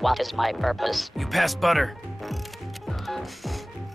What is my purpose? You passed butter.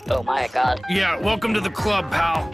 Oh my god. Yeah, welcome to the club, pal.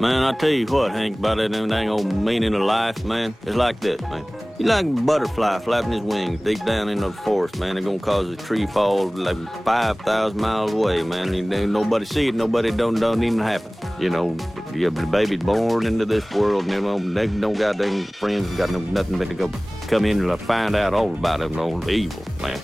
Man, I tell you what, Hank, about that dang old meaning of life, man. It's like this, man. You like a butterfly flapping his wings deep down in the forest, man. They're gonna cause a tree fall like 5,000 miles away, man. And nobody see it, nobody don't, don't even happen. You know, the baby's born into this world, and you know, they no goddamn friends, got no nothing but to go come in and find out all about it, no evil, man.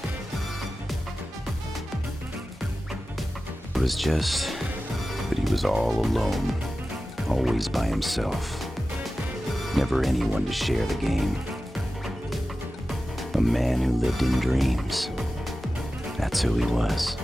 It was just that he was all alone, always by himself. Never anyone to share the game. A man who lived in dreams. That's who he was.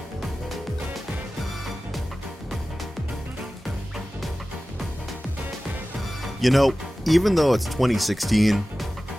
You know, even though it's 2016,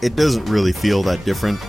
it doesn't really feel that different.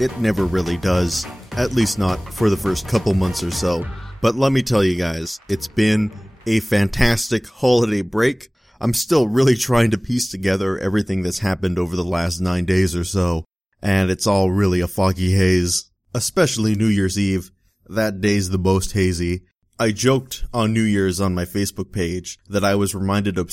It never really does, at least not for the first couple months or so. But let me tell you guys, it's been a fantastic holiday break. I'm still really trying to piece together everything that's happened over the last nine days or so, and it's all really a foggy haze, especially New Year's Eve. That day's the most hazy. I joked on New Year's on my Facebook page that I was reminded of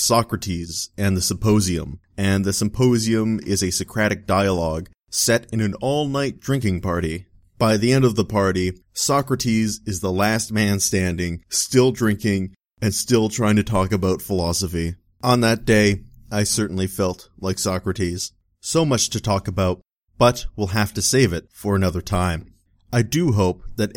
Socrates and the Symposium, and the Symposium is a Socratic dialogue set in an all-night drinking party. By the end of the party, Socrates is the last man standing, still drinking, and still trying to talk about philosophy. On that day, I certainly felt like Socrates. So much to talk about, but we'll have to save it for another time. I do hope that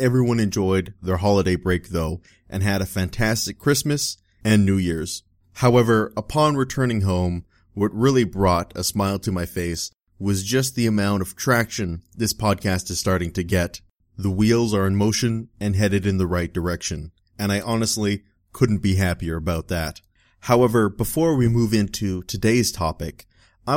everyone enjoyed their holiday break though and had a fantastic Christmas and New Year's. However, upon returning home, what really brought a smile to my face was just the amount of traction this podcast is starting to get. The wheels are in motion and headed in the right direction, and I honestly couldn't be happier about that. However, before we move into today's topic, I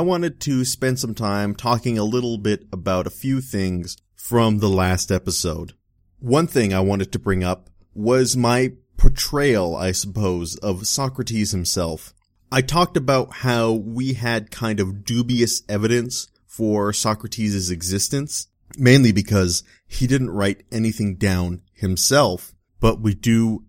wanted to spend some time talking a little bit about a few things from the last episode. One thing I wanted to bring up was my portrayal, I suppose, of Socrates himself. I talked about how we had kind of dubious evidence for Socrates' existence, mainly because he didn't write anything down himself, but we do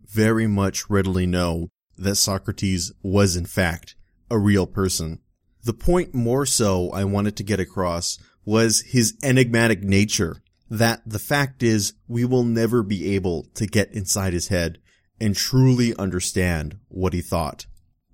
very much readily know that Socrates was in fact a real person. The point more so I wanted to get across was his enigmatic nature, that the fact is we will never be able to get inside his head and truly understand what he thought.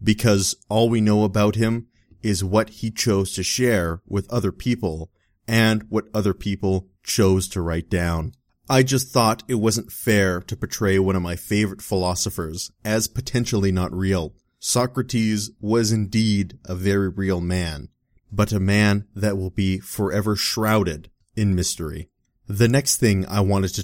Because all we know about him is what he chose to share with other people and what other people chose to write down. I just thought it wasn't fair to portray one of my favorite philosophers as potentially not real. Socrates was indeed a very real man, but a man that will be forever shrouded in mystery. The next thing I wanted to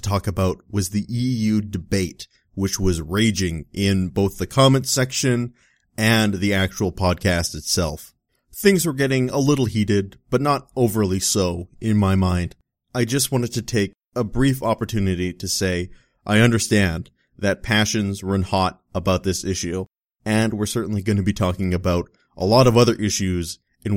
talk about was the EU debate, which was raging in both the comments section and the actual podcast itself. Things were getting a little heated, but not overly so in my mind. I just wanted to take a brief opportunity to say I understand that passions run hot about this issue, and we're certainly going to be talking about a lot of other issues in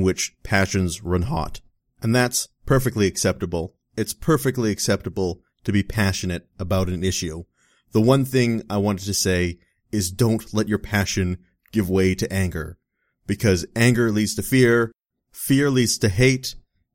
which passions run hot. And that's perfectly acceptable. It's perfectly acceptable to be passionate about an issue. The one thing I wanted to say is don't let your passion give way to anger. Because anger leads to fear, fear leads to hate,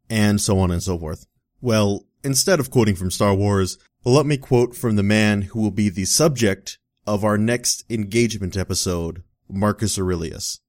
and so on and so forth. Well, instead of quoting from Star Wars, let me quote from the man who will be the subject of our next engagement episode, Marcus Aurelius.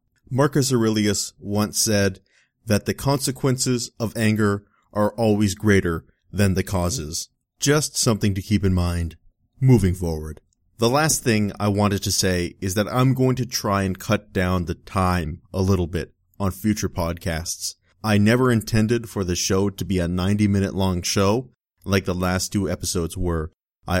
Marcus Aurelius once said that the consequences of anger are always greater than the causes. Just something to keep in mind moving forward. The last thing I wanted to say is that I'm going to try and cut down the time a little bit on future podcasts. I never intended for the show to be a 90 minute long show like the last two episodes were. I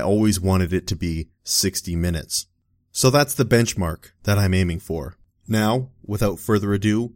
always wanted it to be 60 minutes. So that's the benchmark that I'm aiming for. Now, without further ado,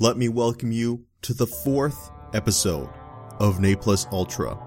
let me welcome you to the fourth episode of Ne Plus Ultra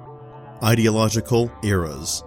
Ideological Eras.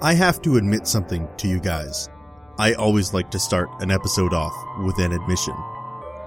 I have to admit something to you guys. I always like to start an episode off with an admission.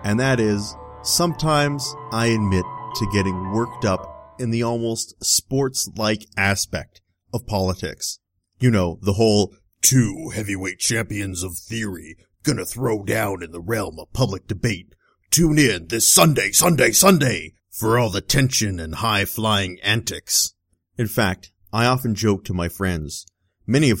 And that is, sometimes I admit to getting worked up in the almost sports-like aspect of politics. You know, the whole two heavyweight champions of theory gonna throw down in the realm of public debate. Tune in this Sunday, Sunday, Sunday for all the tension and high flying antics. In fact, I often joke to my friends, many of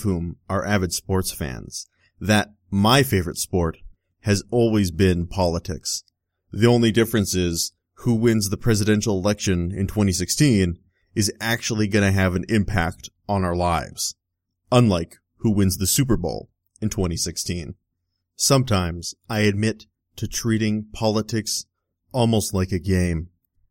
whom are avid sports fans, that my favorite sport has always been politics. The only difference is who wins the presidential election in 2016 is actually going to have an impact on our lives. Unlike who wins the Super Bowl in 2016. Sometimes I admit to treating politics almost like a game.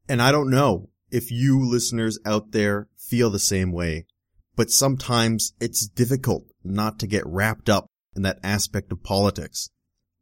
And I don't know if you listeners out there feel the same way, but sometimes it's difficult not to get wrapped up in that aspect of politics.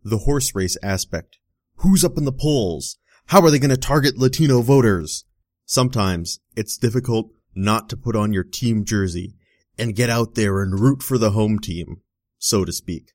The horse race aspect. Who's up in the polls? How are they going to target Latino voters? Sometimes it's difficult not to put on your team jersey and get out there and root for the home team, so to speak.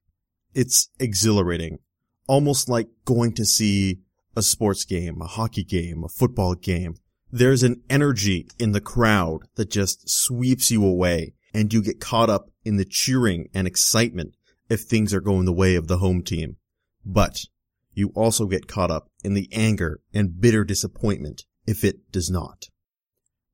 It's exhilarating, almost like going to see a sports game, a hockey game, a football game. There's an energy in the crowd that just sweeps you away and you get caught up in the cheering and excitement if things are going the way of the home team. But you also get caught up in the anger and bitter disappointment if it does not.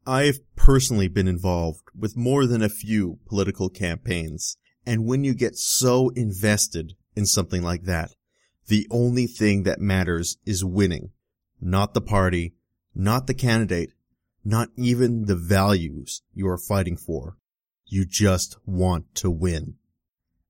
I've personally been involved with more than a few political campaigns, and when you get so invested in something like that, the only thing that matters is winning, not the party, not the candidate, not even the values you are fighting for. You just want to win.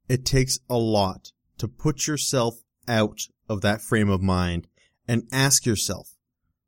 It takes a lot to put yourself out of that frame of mind and ask yourself,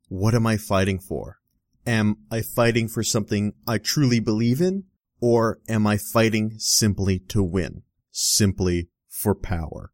what am I fighting for? Am I fighting for something I truly believe in? Or am I fighting simply to win? Simply for power?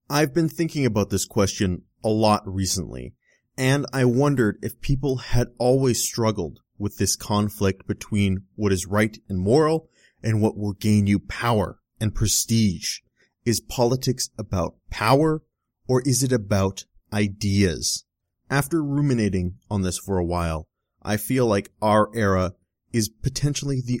I've been thinking about this question a lot recently, and I wondered if people had always struggled with this conflict between what is right and moral and what will gain you power and prestige. Is politics about power or is it about ideas? After ruminating on this for a while, I feel like our era is potentially the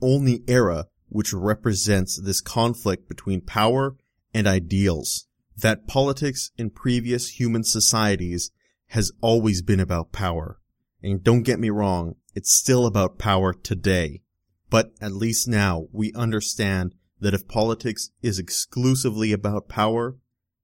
only era which represents this conflict between power and ideals. That politics in previous human societies has always been about power. And don't get me wrong, it's still about power today. But at least now we understand that if politics is exclusively about power,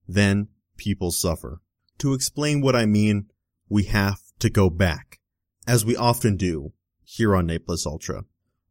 then people suffer. To explain what I mean, we have to go back, as we often do here on Ne Plus Ultra.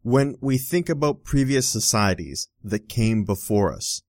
When we think about previous societies that came before us,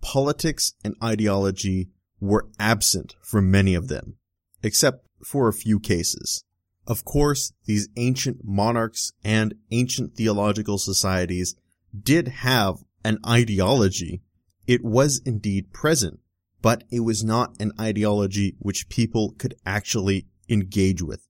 politics and ideology were absent from many of them, except for a few cases. Of course, these ancient monarchs and ancient theological societies did have an ideology. It was indeed present, but it was not an ideology which people could actually engage with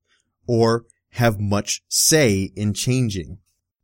or have much say in changing.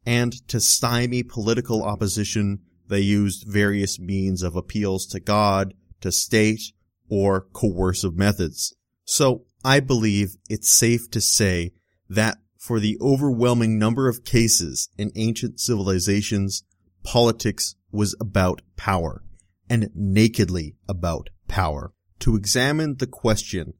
And to stymie political opposition, they used various means of appeals to God, to state, or coercive methods. So I believe it's safe to say that for the overwhelming number of cases in ancient civilizations, politics was about power and nakedly about power. To examine the question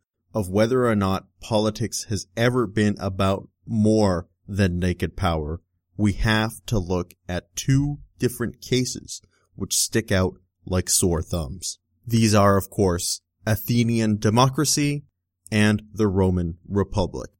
of whether or not politics has ever been about more than naked power, we have to look at two different cases which stick out like sore thumbs. These are, of course, Athenian democracy and the Roman Republic.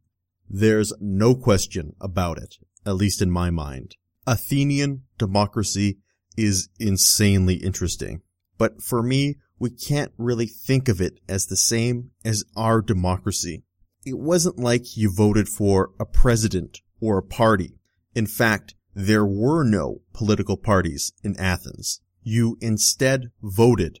There's no question about it, at least in my mind. Athenian democracy is insanely interesting. But for me, we can't really think of it as the same as our democracy. It wasn't like you voted for a president or a party. In fact, there were no political parties in Athens. You instead voted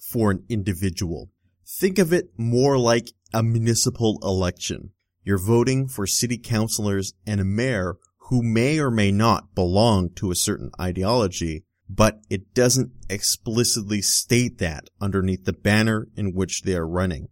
for an individual. Think of it more like a municipal election. You're voting for city councilors and a mayor who may or may not belong to a certain ideology, but it doesn't explicitly state that underneath the banner in which they are running.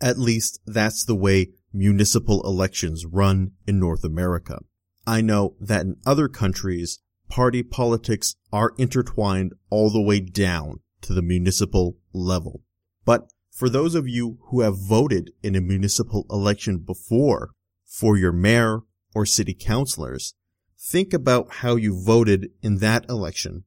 At least that's the way municipal elections run in North America. I know that in other countries, party politics are intertwined all the way down to the municipal level. But for those of you who have voted in a municipal election before for your mayor or city councilors, think about how you voted in that election.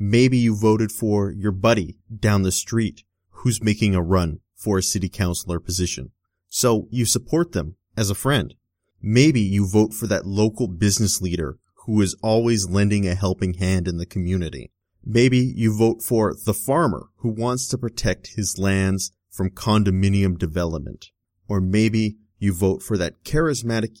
Maybe you voted for your buddy down the street who's making a run for a city councilor position. So you support them as a friend. Maybe you vote for that local business leader who is always lending a helping hand in the community. Maybe you vote for the farmer who wants to protect his lands from condominium development. Or maybe you vote for that charismatic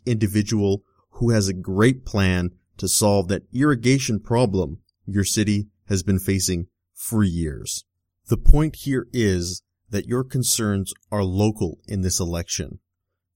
individual who has a great plan to solve that irrigation problem your city has been facing for years. The point here is that your concerns are local in this election.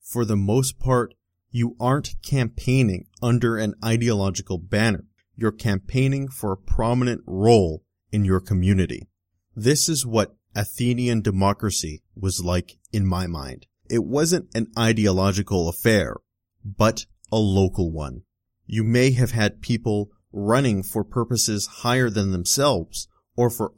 For the most part, you aren't campaigning under an ideological banner. You're campaigning for a prominent role in your community. This is what Athenian democracy was like in my mind. It wasn't an ideological affair, but a local one. You may have had people running for purposes higher than themselves or for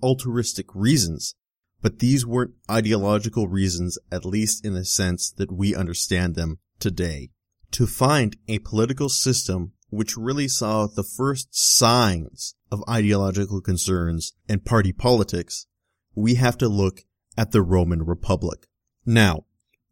altruistic reasons, but these weren't ideological reasons, at least in the sense that we understand them today. To find a political system which really saw the first signs of ideological concerns and party politics, we have to look at the Roman Republic. Now,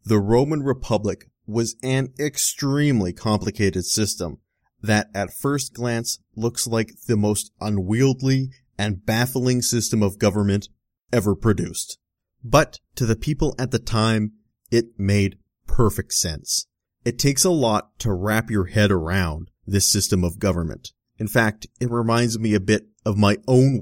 the Roman Republic was an extremely complicated system that at first glance looks like the most unwieldy and baffling system of government ever produced. But to the people at the time, it made perfect sense. It takes a lot to wrap your head around this system of government. In fact, it reminds me a bit of my own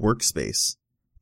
workspace.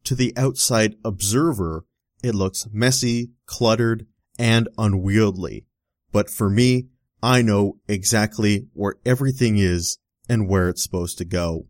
To the outside observer, it looks messy, cluttered, and unwieldy. But for me, I know exactly where everything is and where it's supposed to go.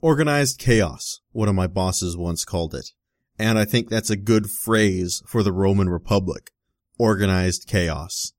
Organized chaos, one of my bosses once called it. And I think that's a good phrase for the Roman Republic. Organized chaos.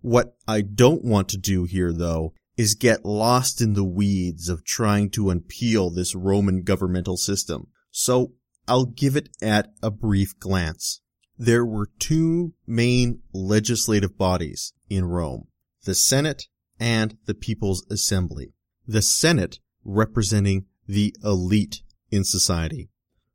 What I don't want to do here though is get lost in the weeds of trying to unpeel this Roman governmental system. So I'll give it at a brief glance. There were two main legislative bodies in Rome, the Senate and the People's Assembly. The Senate representing the elite in society,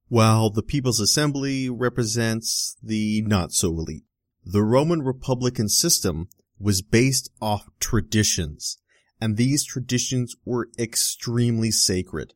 while the People's Assembly represents the not so elite. The Roman Republican system was based off traditions and these traditions were extremely sacred.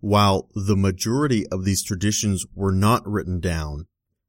While the majority of these traditions were not written down,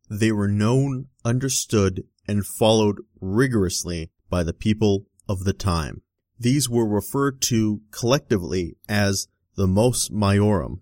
they were known, understood, and followed rigorously by the people of the time. These were referred to collectively as the mos maiorum,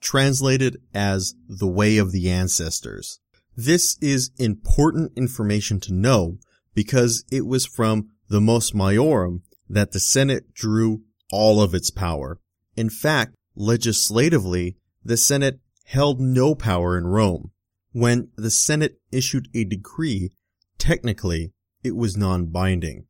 translated as the way of the ancestors. This is important information to know because it was from the mos maiorum that the Senate drew all of its power. In fact, legislatively, the Senate held no power in Rome. When the Senate issued a decree, technically, it was non-binding.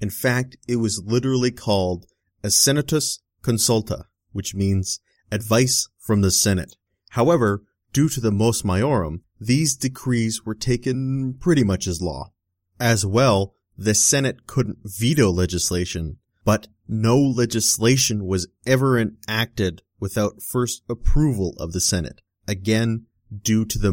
In fact, it was literally called a senatus consulta, which means advice from the Senate. However, due to the mos maiorum, these decrees were taken pretty much as law. As well, the Senate couldn't veto legislation, but no legislation was ever enacted without first approval of the Senate, again due to the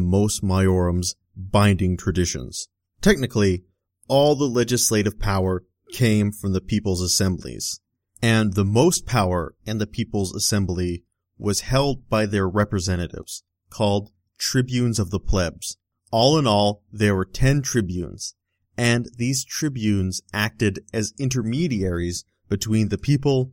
mos maiorum's binding traditions. Technically, all the legislative power came from the people's assemblies, and the most power in the people's assembly was held by their representatives, called tribunes of the plebs. All in all, there were 10 tribunes, and these tribunes acted as intermediaries between the people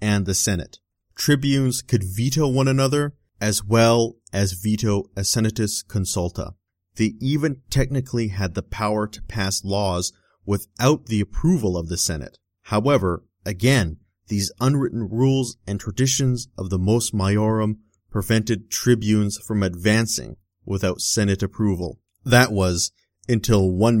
and the Senate. Tribunes could veto one another as well as veto a senatus consulta. They even technically had the power to pass laws without the approval of the Senate. However, again, these unwritten rules and traditions of the mos maiorum prevented tribunes from advancing without Senate approval. That was until one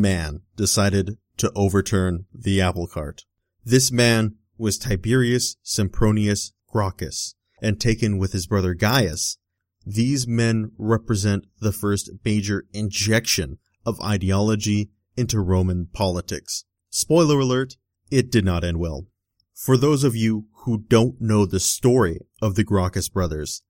man decided to overturn the apple cart. This man was Tiberius Sempronius Gracchus, and taken with his brother Gaius, these men represent the first major injection of ideology into Roman politics. Spoiler alert, it did not end well. For those of you who don't know the story of the Gracchus brothers,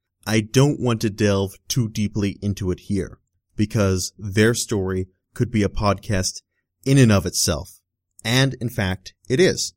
I don't want to delve too deeply into it here, because their story could be a podcast in and of itself. And in fact, it is.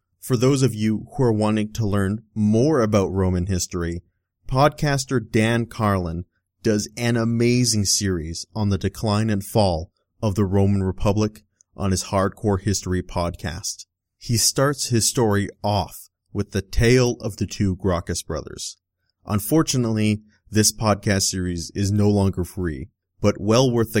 For those of you who are wanting to learn more about Roman history, podcaster Dan Carlin does an amazing series on the decline and fall of the Roman Republic on his Hardcore History podcast. He starts his story off with the tale of the two Gracchus brothers. Unfortunately, this podcast series is no longer free, but well worth the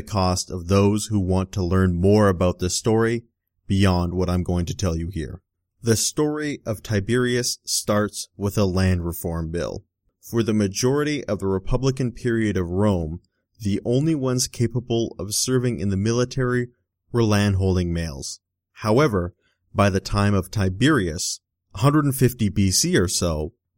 cost of those who want to learn more about the story beyond what I'm going to tell you here. The story of Tiberius starts with a land reform bill. For the majority of the Republican period of Rome, the only ones capable of serving in the military were landholding males. However, by the time of Tiberius, 150 BC or so,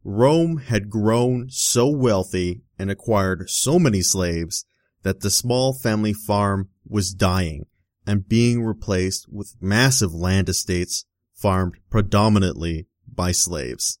Rome had grown so wealthy and acquired so many slaves that the small family farm was dying and being replaced with massive land estates farmed predominantly by slaves.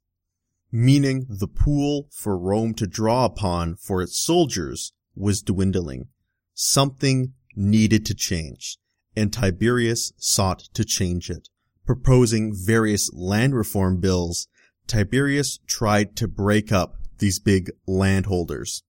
Meaning the pool for Rome to draw upon for its soldiers was dwindling. Something needed to change, and Tiberius sought to change it. Proposing various land reform bills, Tiberius tried to break up these big landholders.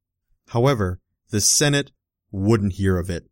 However, the Senate wouldn't hear of it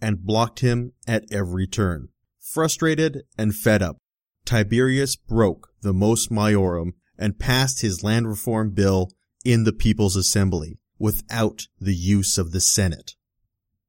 and blocked him at every turn. Frustrated and fed up, Tiberius broke the mos maiorum and passed his land reform bill in the People's Assembly without the use of the Senate.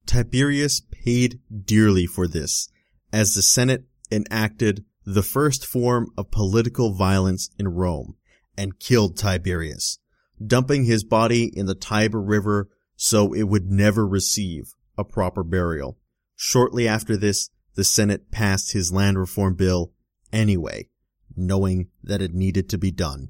Tiberius paid dearly for this, as the Senate enacted the first form of political violence in Rome and killed Tiberius, dumping his body in the Tiber River so it would never receive a proper burial. Shortly after this, the Senate passed his land reform bill anyway, knowing that it needed to be done.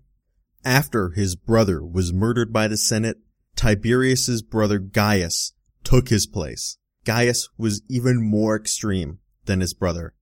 After his brother was murdered by the Senate, Tiberius's brother Gaius took his place. Gaius was even more extreme than his brother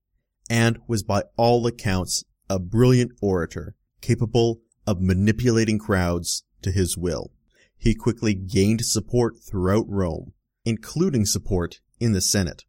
and was by all accounts a brilliant orator capable of manipulating crowds to his will. He quickly gained support throughout Rome, including support in the Senate.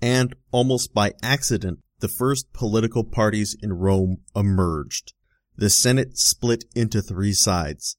And almost by accident, the first political parties in Rome emerged. The Senate split into three sides.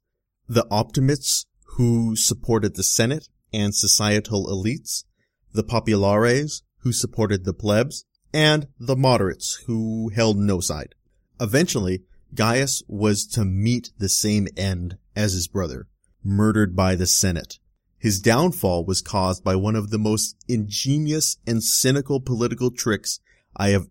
The optimates, who supported the Senate and societal elites, the populares, who supported the plebs, and the moderates, who held no side. Eventually, Gaius was to meet the same end as his brother, murdered by the Senate. His downfall was caused by one of the most ingenious and cynical political tricks I have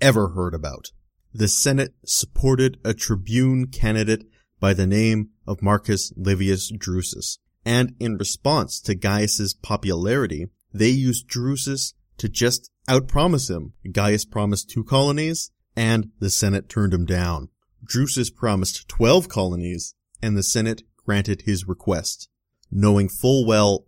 ever heard about. The Senate supported a tribune candidate by the name of Marcus Livius Drusus, and in response to Gaius's popularity, they used Drusus to just outpromise him. Gaius promised two colonies, and the Senate turned him down. Drusus promised 12 colonies, and the Senate granted his request, knowing full well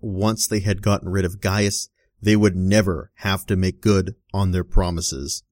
once they had gotten rid of Gaius, they would never have to make good on their promises.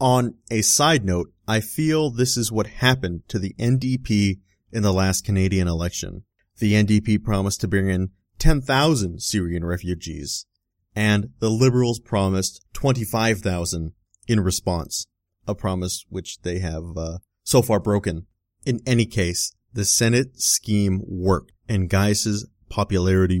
On a side note, I feel this is what happened to the NDP in the last Canadian election. The NDP promised to bring in 10,000 Syrian refugees, and the Liberals promised 25,000 in response, a promise which they have uh, so far broken. In any case, the Senate scheme worked, and Gaius's popularity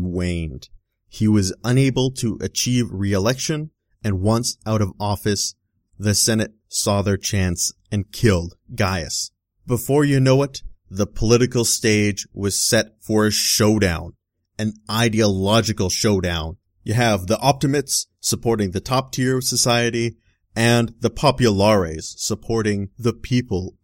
waned. He was unable to achieve re-election, and once out of office, the Senate saw their chance and killed Gaius. Before you know it, the political stage was set for a showdown, an ideological showdown. You have the optimates supporting the top tier of society and the populares supporting the people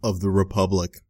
of the republic.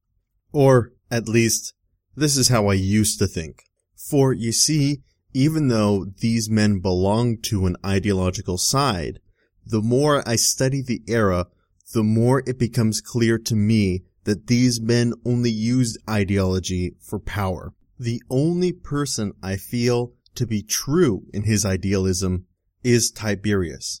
Or, at least, this is how I used to think. For you see, even though these men belong to an ideological side, the more I study the era, the more it becomes clear to me that these men only used ideology for power. The only person I feel to be true in his idealism is Tiberius,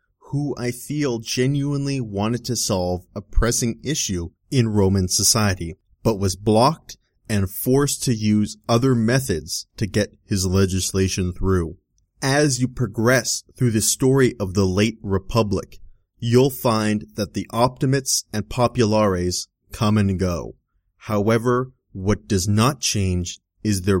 who I feel genuinely wanted to solve a pressing issue in Roman society, but was blocked and forced to use other methods to get his legislation through. As you progress through the story of the late Republic, you'll find that the Optimates and Populares come and go. However, what does not change is their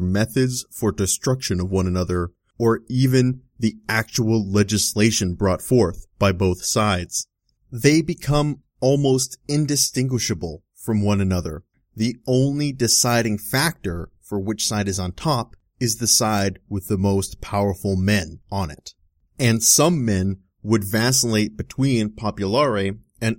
methods for destruction of one another, or even the actual legislation brought forth by both sides. They become almost indistinguishable from one another. The only deciding factor for which side is on top is the side with the most powerful men on it. And some men would vacillate between Populare and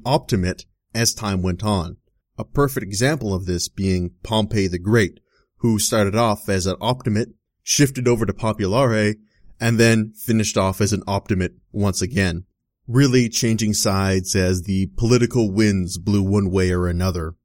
Optimate as time went on. A perfect example of this being Pompey the Great, who started off as an Optimate, shifted over to Populare, and then finished off as an Optimate once again, really changing sides as the political winds blew one way or another.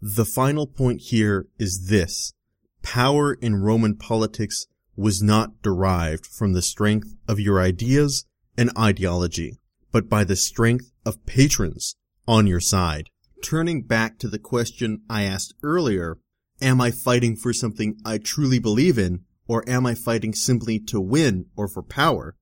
The final point here is this. Power in Roman politics was not derived from the strength of your ideas and ideology, but by the strength of patrons on your side. Turning back to the question I asked earlier, Am I fighting for something I truly believe in, or am I fighting simply to win or for power?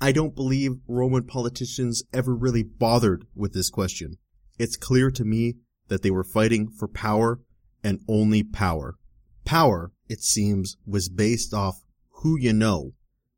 I don't believe Roman politicians ever really bothered with this question. It's clear to me that they were fighting for power and only power. Power, it seems, was based off who you know,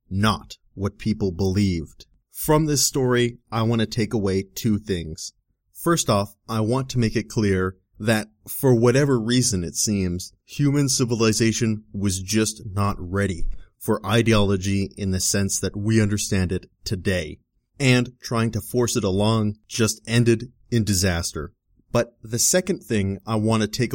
not what people believed. From this story, I want to take away two things. First off, I want to make it clear that for whatever reason it seems, human civilization was just not ready for ideology in the sense that we understand it today. And trying to force it along just ended in disaster. But the second thing I want to take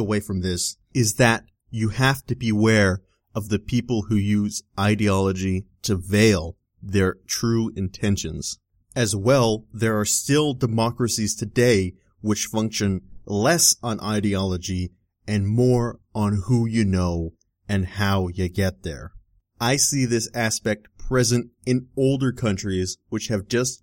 away from this is that you have to beware of the people who use ideology to veil their true intentions. As well, there are still democracies today which function less on ideology and more on who you know and how you get there. I see this aspect present in older countries which have just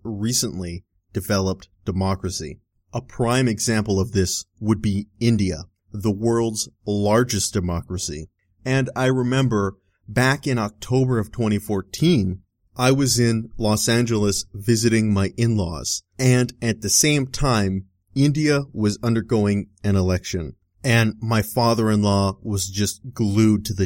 recently developed democracy. A prime example of this would be India, the world's largest democracy. And I remember back in October of 2014, I was in Los Angeles visiting my in-laws. And at the same time, India was undergoing an election and my father-in-law was just glued to the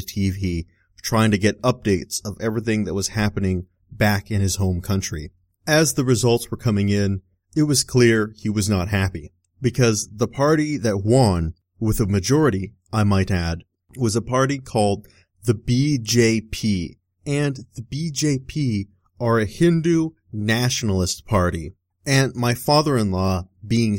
TV trying to get updates of everything that was happening back in his home country. As the results were coming in, it was clear he was not happy because the party that won with a majority, I might add, was a party called the BJP and the BJP are a Hindu nationalist party. And my father-in-law, being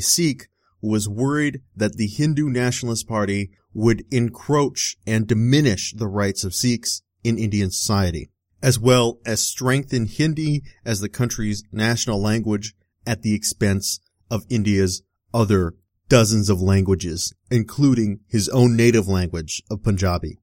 Sikh, was worried that the Hindu Nationalist Party would encroach and diminish the rights of Sikhs in Indian society, as well as strengthen Hindi as the country's national language at the expense of India's other dozens of languages, including his own native language of Punjabi.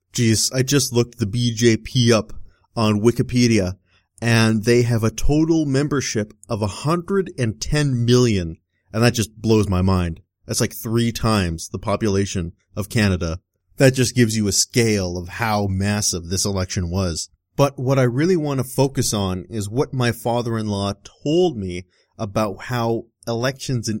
Geez, I just looked the BJP up on Wikipedia and they have a total membership of 110 million and that just blows my mind. That's like three times the population of Canada. That just gives you a scale of how massive this election was. But what I really want to focus on is what my father-in-law told me about how elections in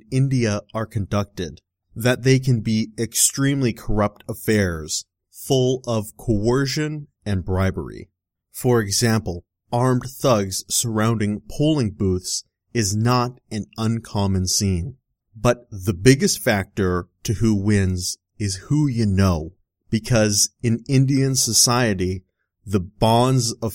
India are conducted. That they can be extremely corrupt affairs, full of coercion and bribery. For example, armed thugs surrounding polling booths is not an uncommon scene. But the biggest factor to who wins is who you know. Because in Indian society, the bonds of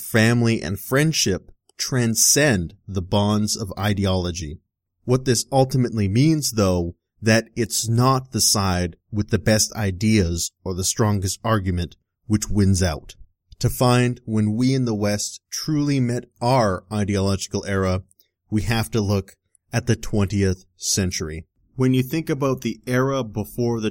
family and friendship transcend the bonds of ideology. What this ultimately means though, that it's not the side with the best ideas or the strongest argument which wins out. To find when we in the West truly met our ideological era, we have to look at the 20th century. When you think about the era before the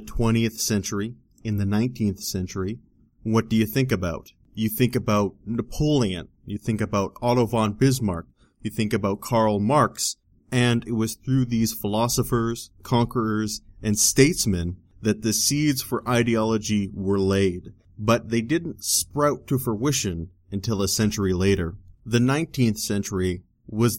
20th century, in the 19th century, what do you think about? You think about Napoleon, you think about Otto von Bismarck, you think about Karl Marx, and it was through these philosophers, conquerors, and statesmen that the seeds for ideology were laid. But they didn't sprout to fruition until a century later. The 19th century was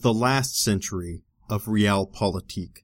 the last century of realpolitik,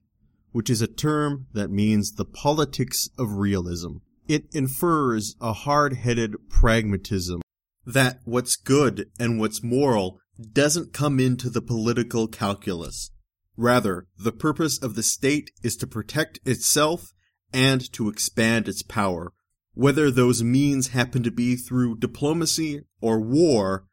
which is a term that means the politics of realism. It infers a hard-headed pragmatism that what's good and what's moral doesn't come into the political calculus. Rather, the purpose of the state is to protect itself and to expand its power. Whether those means happen to be through diplomacy or war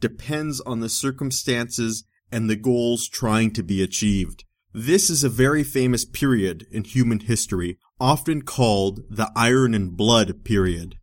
depends on the circumstances and the goals trying to be achieved. This is a very famous period in human history, often called the Iron and Blood period.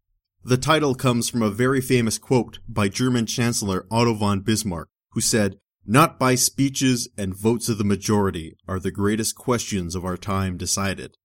The title comes from a very famous quote by German Chancellor Otto von Bismarck, who said, Not by speeches and votes of the majority are the greatest questions of our time decided,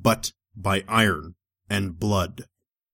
but by iron and blood.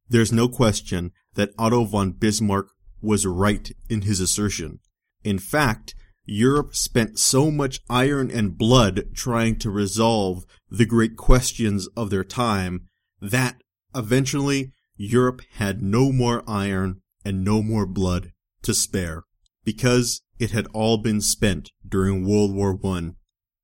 There's no question that Otto von Bismarck was right in his assertion. In fact, Europe spent so much iron and blood trying to resolve the great questions of their time that eventually Europe had no more iron and no more blood to spare because it had all been spent during World War I.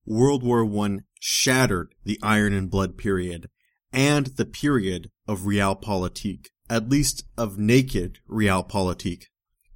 World War I shattered the iron and blood period and the period of realpolitik, at least of naked realpolitik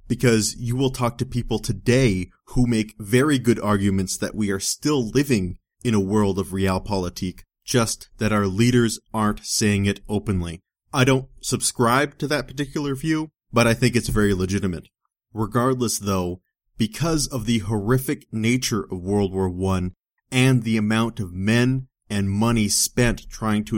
because you will talk to people today who make very good arguments that we are still living in a world of realpolitik, just that our leaders aren't saying it openly. I don't subscribe to that particular view, but I think it's very legitimate. Regardless though, because of the horrific nature of World War I and the amount of men and money spent trying to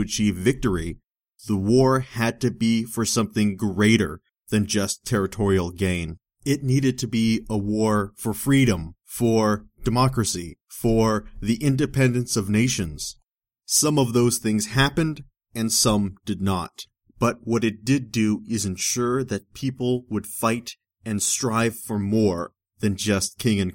achieve victory, the war had to be for something greater than just territorial gain. It needed to be a war for freedom, for democracy, for the independence of nations. Some of those things happened and some did not. But what it did do is ensure that people would fight and strive for more than just king and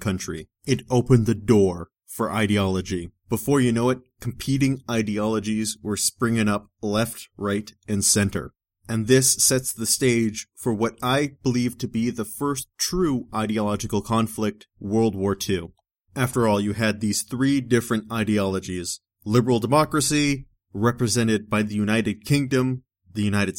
country. It opened the door for ideology. Before you know it, competing ideologies were springing up left, right, and center and this sets the stage for what I believe to be the first true ideological conflict, World War II. After all, you had these three different ideologies. Liberal democracy, represented by the United Kingdom, the United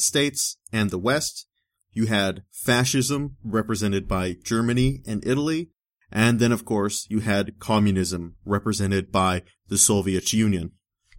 States, and the West. You had fascism, represented by Germany and Italy. And then, of course, you had communism, represented by the Soviet Union.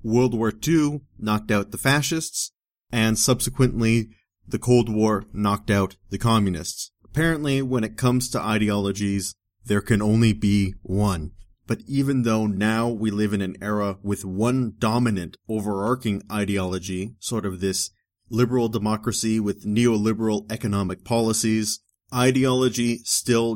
World War II knocked out the fascists, and subsequently the Cold War knocked out the communists. Apparently, when it comes to ideologies, there can only be one. But even though now we live in an era with one dominant overarching ideology, sort of this liberal democracy with neoliberal economic policies, ideology still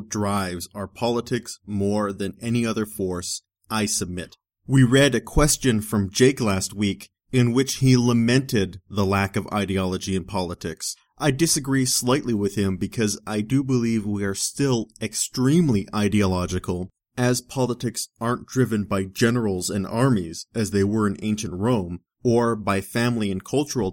drives our politics more than any other force, I submit. We read a question from Jake last week in which he lamented the lack of ideology in politics. I disagree slightly with him because I do believe we are still extremely ideological, as politics aren't driven by generals and armies as they were in ancient Rome, or by family and cultural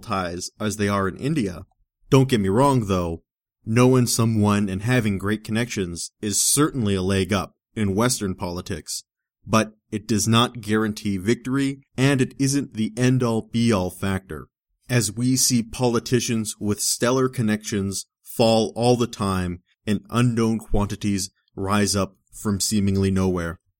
ties as they are in India. Don't get me wrong though, knowing someone and having great connections is certainly a leg up in Western politics but it does not guarantee victory and it isn't the end all be all factor. As we see politicians with stellar connections fall all the time and unknown quantities rise up from seemingly nowhere.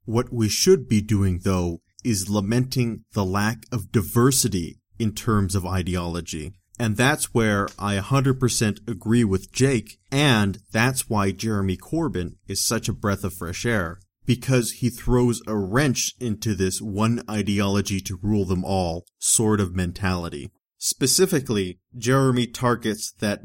What we should be doing though is lamenting the lack of diversity in terms of ideology. And that's where I 100% agree with Jake, and that's why Jeremy Corbyn is such a breath of fresh air because he throws a wrench into this one ideology to rule them all sort of mentality. Specifically, Jeremy targets that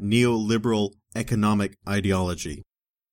neoliberal economic ideology.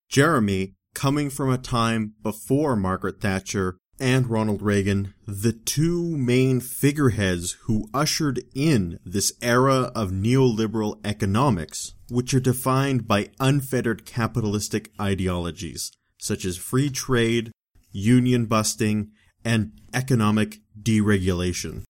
Jeremy, coming from a time before Margaret Thatcher and Ronald Reagan, the two main figureheads who ushered in this era of neoliberal economics, which are defined by unfettered capitalistic ideologies, such as free trade, union busting, and economic deregulation.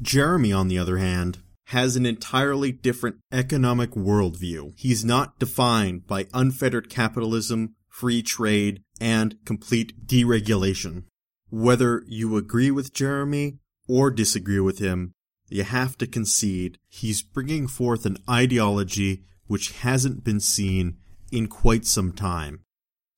Jeremy, on the other hand, has an entirely different economic worldview. He's not defined by unfettered capitalism, free trade, and complete deregulation. Whether you agree with Jeremy or disagree with him, you have to concede he's bringing forth an ideology which hasn't been seen in quite some time.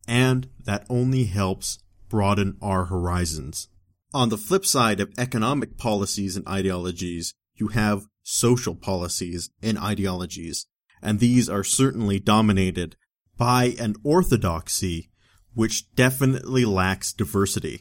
And that only helps broaden our horizons. On the flip side of economic policies and ideologies, you have social policies and ideologies, and these are certainly dominated by an orthodoxy which definitely lacks diversity,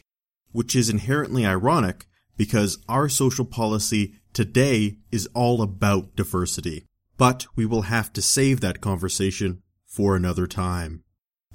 which is inherently ironic because our social policy today is all about diversity. But we will have to save that conversation for another time.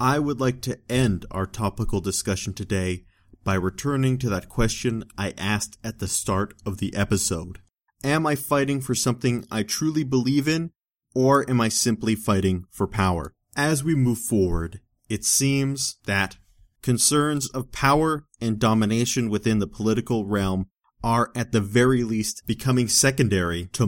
I would like to end our topical discussion today by returning to that question I asked at the start of the episode. Am I fighting for something I truly believe in, or am I simply fighting for power? As we move forward, it seems that concerns of power and domination within the political realm are at the very least becoming secondary to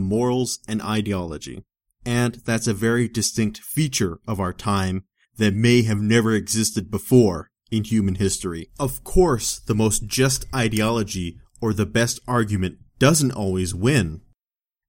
morals and ideology. And that's a very distinct feature of our time that may have never existed before in human history. Of course, the most just ideology or the best argument doesn't always win,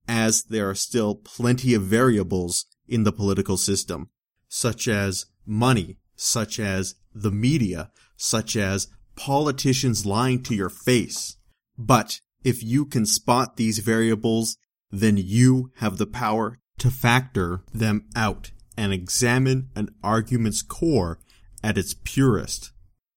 as there are still plenty of variables in the political system, such as money, such as the media, such as politicians lying to your face. But if you can spot these variables, then you have the power to factor them out and examine an argument's core at its purest.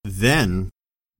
Then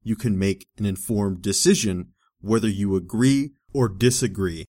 you can make an informed decision whether you agree or disagree.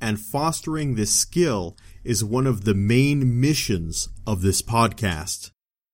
And fostering this skill is one of the main missions of this podcast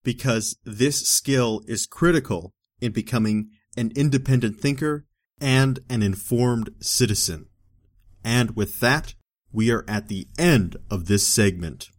because this skill is critical in becoming an independent thinker and an informed citizen. And with that, we are at the end of this segment.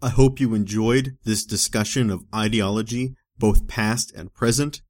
I hope you enjoyed this discussion of ideology, both past and present,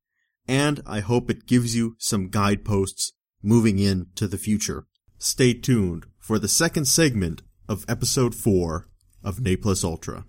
and I hope it gives you some guideposts moving into the future. Stay tuned for the second segment of episode 4 of Ne Plus Ultra.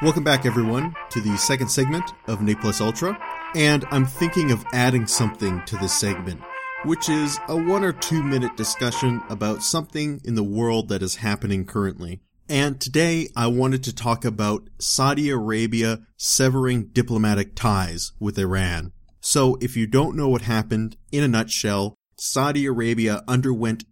Welcome back, everyone, to the second segment of Ne Plus Ultra, and I'm thinking of adding something to this segment which is a one or two minute discussion about something in the world that is happening currently. And today I wanted to talk about Saudi Arabia severing diplomatic ties with Iran. So if you don't know what happened, in a nutshell, Saudi Arabia underwent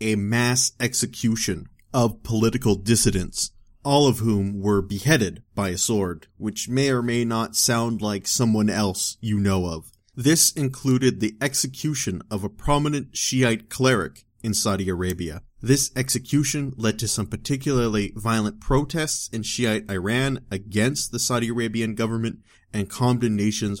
a mass execution of political dissidents, all of whom were beheaded by a sword, which may or may not sound like someone else you know of. This included the execution of a prominent Shiite cleric in Saudi Arabia. This execution led to some particularly violent protests in Shiite Iran against the Saudi Arabian government and condemnations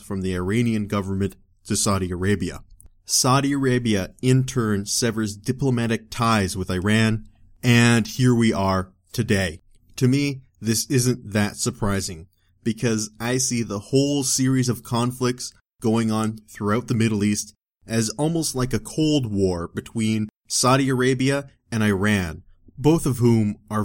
from the Iranian government to Saudi Arabia. Saudi Arabia in turn severs diplomatic ties with Iran, and here we are today. To me, this isn't that surprising because I see the whole series of conflicts going on throughout the Middle East as almost like a Cold War between Saudi Arabia and Iran, both of whom are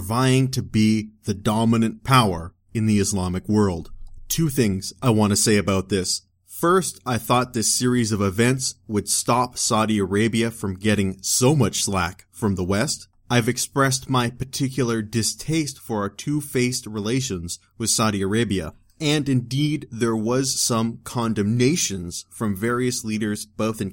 vying to be the dominant power in the Islamic world. Two things I want to say about this. First, I thought this series of events would stop Saudi Arabia from getting so much slack from the West. I've expressed my particular distaste for our two-faced relations with Saudi Arabia, and indeed, there was some condemnations from various leaders both in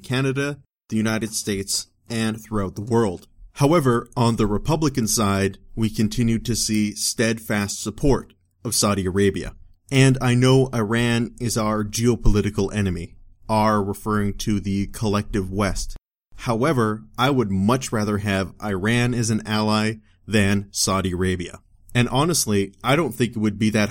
Canada, the United States, and throughout the world. However, on the Republican side, we continue to see steadfast support of Saudi Arabia. And I know Iran is our geopolitical enemy, our referring to the collective West. However, I would much rather have Iran as an ally than Saudi Arabia. And honestly, I don't think it would be that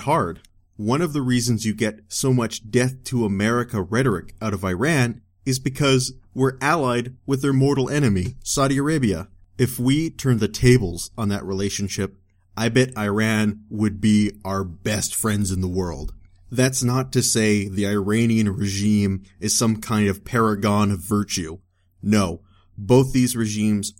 hard. One of the reasons you get so much death to America rhetoric out of Iran is because we're allied with their mortal enemy, Saudi Arabia. If we turn the tables on that relationship, I bet Iran would be our best friends in the world. That's not to say the Iranian regime is some kind of paragon of virtue. No, both these regimes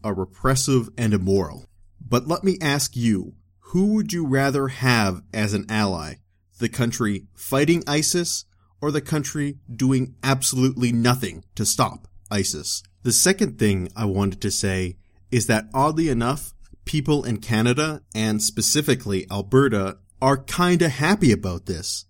are repressive and immoral. But let me ask you, who would you rather have as an ally? The country fighting ISIS or the country doing absolutely nothing to stop ISIS? The second thing I wanted to say is that oddly enough, people in Canada and specifically Alberta are kinda happy about this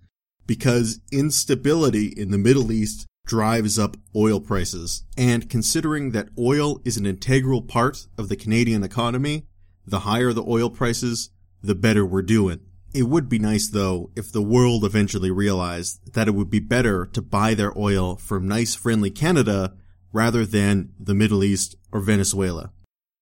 because instability in the Middle East drives up oil prices. And considering that oil is an integral part of the Canadian economy, the higher the oil prices, the better we're doing. It would be nice though if the world eventually realized that it would be better to buy their oil from nice friendly Canada rather than the Middle East or Venezuela.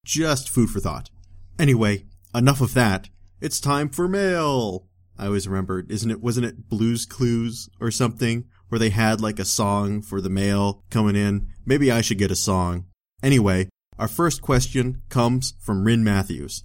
Just food for thought. Anyway, enough of that. It's time for mail. I always remember, isn't it, wasn't it Blues Clues or something where they had like a song for the mail coming in? Maybe I should get a song. Anyway, our first question comes from Rin Matthews.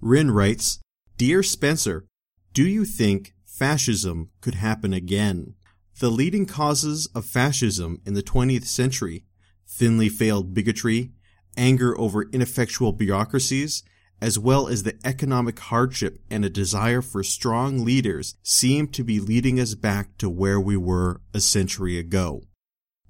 Rin writes, Dear Spencer, do you think fascism could happen again? The leading causes of fascism in the 20th century, thinly veiled bigotry, anger over ineffectual bureaucracies, as well as the economic hardship and a desire for strong leaders seem to be leading us back to where we were a century ago.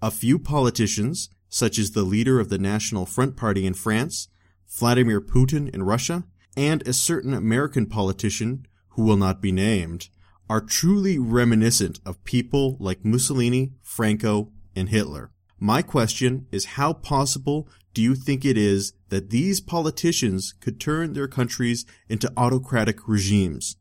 A few politicians, such as the leader of the National Front Party in France, Vladimir Putin in Russia, and a certain American politician who will not be named, are truly reminiscent of people like Mussolini, Franco, and Hitler. My question is how possible do you think it is that these politicians could turn their countries into autocratic regimes?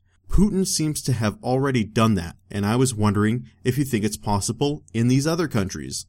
Putin seems to have already done that, and I was wondering if you think it's possible in these other countries.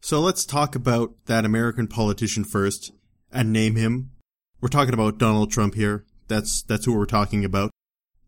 So let's talk about that American politician first and name him. We're talking about Donald Trump here. That's, that's who we're talking about.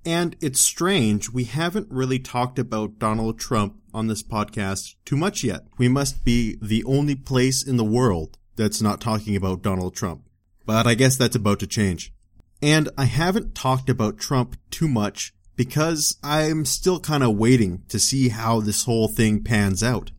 And it's strange, we haven't really talked about Donald Trump on this podcast too much yet. We must be the only place in the world that's not talking about Donald Trump. But I guess that's about to change. And I haven't talked about Trump too much because I'm still kind of waiting to see how this whole thing pans out.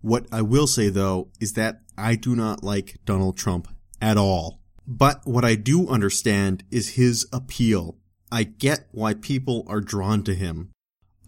What I will say though is that I do not like Donald Trump at all. But what I do understand is his appeal I get why people are drawn to him.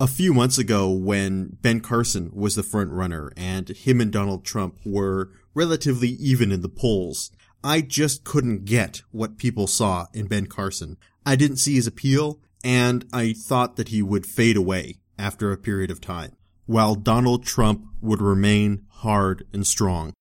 A few months ago, when Ben Carson was the front runner and him and Donald Trump were relatively even in the polls, I just couldn't get what people saw in Ben Carson. I didn't see his appeal, and I thought that he would fade away after a period of time, while Donald Trump would remain hard and strong.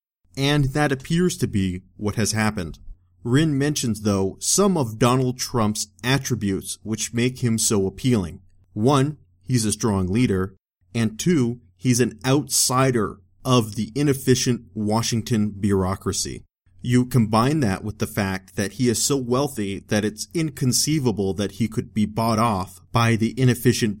And that appears to be what has happened. Rin mentions, though, some of Donald Trump's attributes which make him so appealing. One, he's a strong leader, and two, he's an outsider of the inefficient Washington bureaucracy. You combine that with the fact that he is so wealthy that it's inconceivable that he could be bought off by the inefficient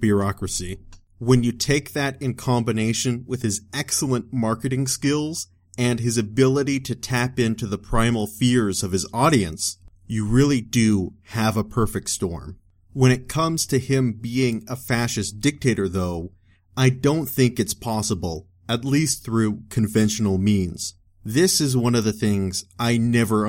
bureaucracy. When you take that in combination with his excellent marketing skills and his ability to tap into the primal fears of his audience, you really do have a perfect storm. When it comes to him being a fascist dictator though, I don't think it's possible, at least through conventional means. This is one of the things I never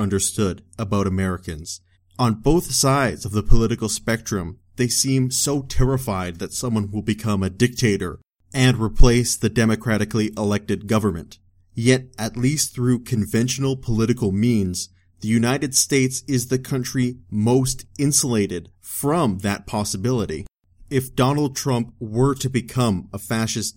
understood about Americans. On both sides of the political spectrum, they seem so terrified that someone will become a dictator and replace the democratically elected government. Yet, at least through conventional political means, the United States is the country most insulated from that possibility. If Donald Trump were to become a fascist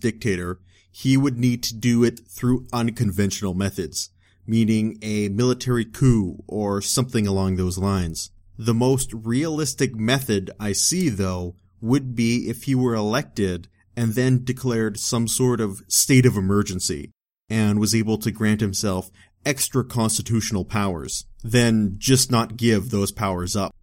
dictator, he would need to do it through unconventional methods, meaning a military coup or something along those lines. The most realistic method I see, though, would be if he were elected and then declared some sort of state of emergency, and was able to grant himself extra constitutional powers, then just not give those powers up.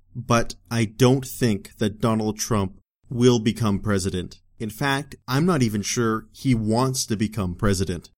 But I don't think that Donald Trump will become president. In fact, I'm not even sure he wants to become president.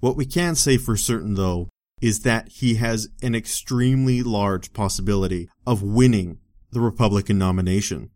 What we can say for certain though is that he has an extremely large possibility of winning the Republican nomination.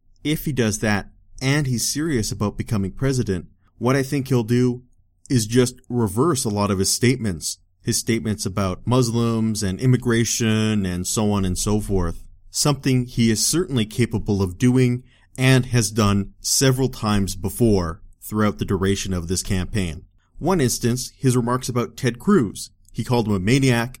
If he does that and he's serious about becoming president, what I think he'll do is just reverse a lot of his statements. His statements about Muslims and immigration and so on and so forth. Something he is certainly capable of doing and has done several times before throughout the duration of this campaign. One instance, his remarks about Ted Cruz. He called him a maniac,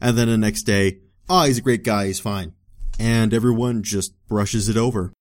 and then the next day, oh, he's a great guy, he's fine. And everyone just brushes it over.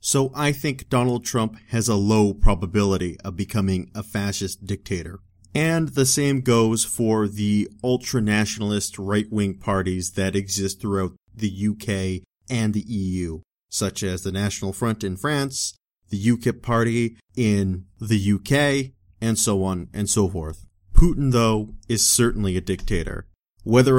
So I think Donald Trump has a low probability of becoming a fascist dictator. And the same goes for the ultra-nationalist right-wing parties that exist throughout the UK and the EU, such as the National Front in France, the UKIP party in the UK, and so on and so forth. Putin, though, is certainly a dictator. Whether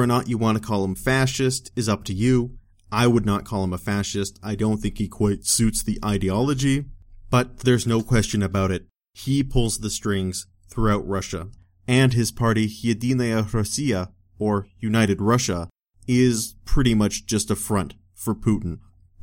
or not you want to call him fascist is up to you. I would not call him a fascist. I don't think he quite suits the ideology, but there's no question about it. He pulls the strings throughout Russia. And his party, Yedinaya Rossiya, or United Russia, is pretty much just a front for Putin.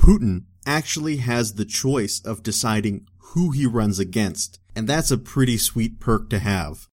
Putin actually has the choice of deciding who he runs against, and that's a pretty sweet perk to have.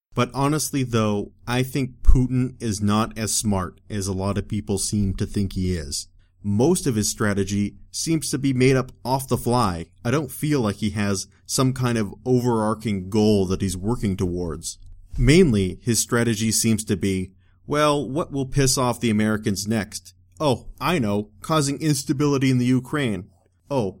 But honestly though, I think Putin is not as smart as a lot of people seem to think he is. Most of his strategy seems to be made up off the fly. I don't feel like he has some kind of overarching goal that he's working towards. Mainly, his strategy seems to be, well, what will piss off the Americans next? Oh, I know, causing instability in the Ukraine. Oh,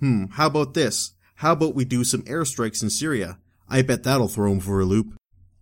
hmm, how about this? How about we do some airstrikes in Syria? I bet that'll throw him for a loop.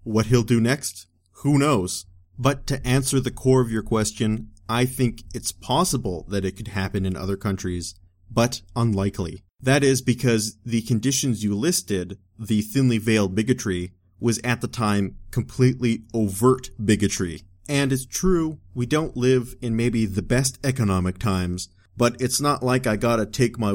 What he'll do next? Who knows? But to answer the core of your question, I think it's possible that it could happen in other countries, but unlikely. That is because the conditions you listed, the thinly veiled bigotry, was at the time completely overt bigotry. And it's true, we don't live in maybe the best economic times, but it's not like I gotta take my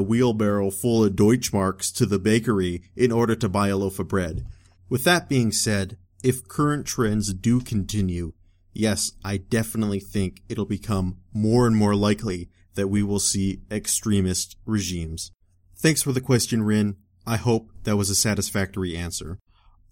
wheelbarrow full of Deutschmarks to the bakery in order to buy a loaf of bread. With that being said, if current trends do continue, yes, I definitely think it'll become more and more likely that we will see extremist regimes. Thanks for the question, Rin. I hope that was a satisfactory answer.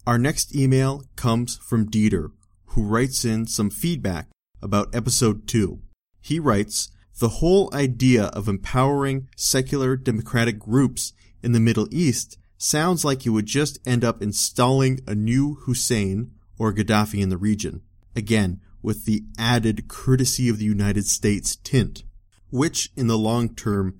Our next email comes from Dieter, who writes in some feedback about episode 2. He writes, the whole idea of empowering secular democratic groups in the Middle East sounds like you would just end up installing a new Hussein or Gaddafi in the region. Again, with the added courtesy of the United States tint, which in the long term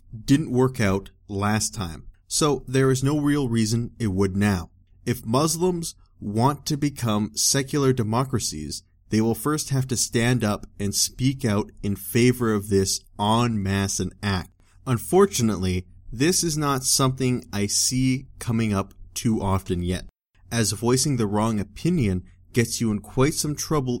didn't work out last time. So there is no real reason it would now. If Muslims want to become secular democracies, they will first have to stand up and speak out in favor of this en masse and act. Unfortunately, this is not something I see coming up too often yet, as voicing the wrong opinion gets you in quite some trouble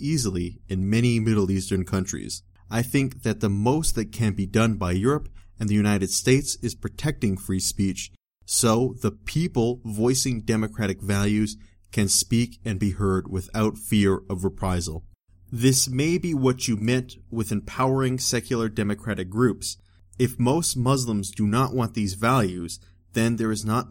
easily in many Middle Eastern countries. I think that the most that can be done by Europe and the United States is protecting free speech, so the people voicing democratic values can speak and be heard without fear of reprisal. This may be what you meant with empowering secular democratic groups. If most Muslims do not want these values, then there is not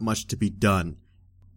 much to be done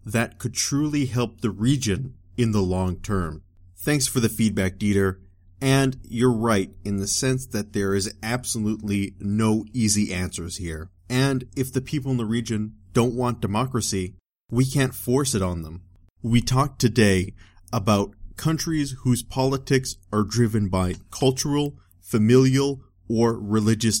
that could truly help the region in the long term. Thanks for the feedback, Dieter. And you're right in the sense that there is absolutely no easy answers here. And if the people in the region don't want democracy, we can't force it on them. We talked today about countries whose politics are driven by cultural, familial, or religious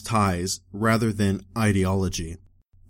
ties rather than ideology.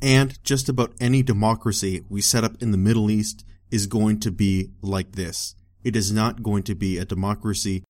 And just about any democracy we set up in the Middle East is going to be like this. It is not going to be a democracy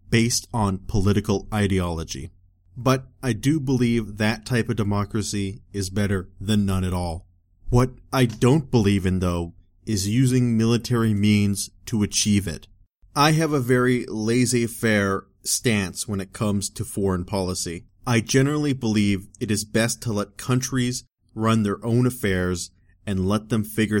based on political ideology. But I do believe that type of democracy is better than none at all. What I don't believe in though is using military means to achieve it. I have a very laissez-faire stance when it comes to foreign policy. I generally believe it is best to let countries run their own affairs and let them figure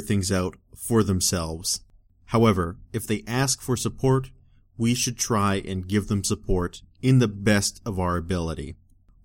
things out for themselves. However, if they ask for support, we should try and give them support in the best of our ability.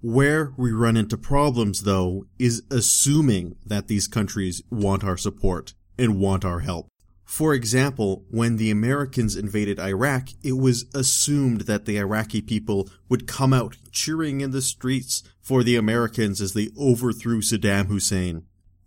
Where we run into problems, though, is assuming that these countries want our support and want our help. For example, when the Americans invaded Iraq, it was assumed that the Iraqi people would come out cheering in the streets for the Americans as they overthrew Saddam Hussein.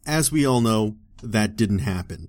As we all know, that didn't happen.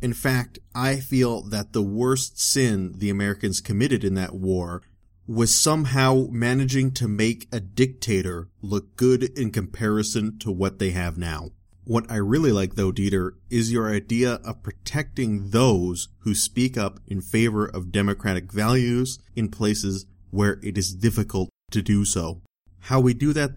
In fact, I feel that the worst sin the Americans committed in that war was somehow managing to make a dictator look good in comparison to what they have now. What I really like though, Dieter, is your idea of protecting those who speak up in favor of democratic values in places where it is difficult to do so. How we do that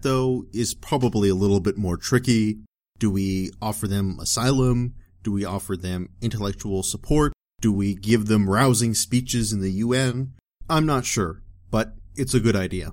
though is probably a little bit more tricky. Do we offer them asylum? Do we offer them intellectual support? Do we give them rousing speeches in the UN? I'm not sure, but it's a good idea.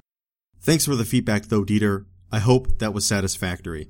Thanks for the feedback though, Dieter. I hope that was satisfactory.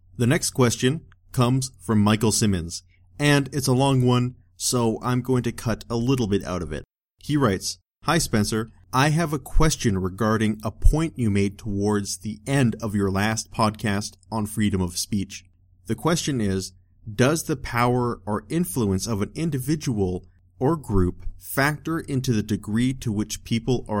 The next question comes from Michael Simmons, and it's a long one, so I'm going to cut a little bit out of it. He writes, Hi Spencer, I have a question regarding a point you made towards the end of your last podcast on freedom of speech. The question is, does the power or influence of an individual or group factor into the degree to which people are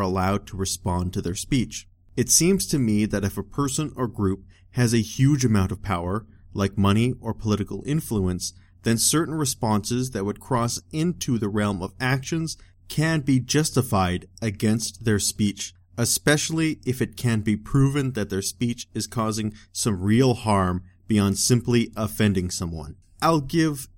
allowed to respond to their speech? It seems to me that if a person or group has a huge amount of power, like money or political influence, then certain responses that would cross into the realm of actions can be justified against their speech, especially if it can be proven that their speech is causing some real harm beyond simply offending someone. I'll give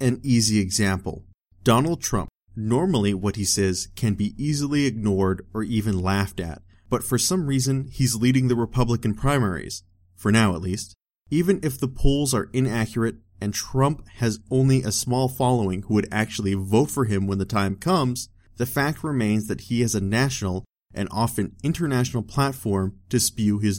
an easy example. Donald Trump. Normally what he says can be easily ignored or even laughed at, but for some reason he's leading the Republican primaries for now at least. Even if the polls are inaccurate and Trump has only a small following who would actually vote for him when the time comes, the fact remains that he has a national and often international platform to spew his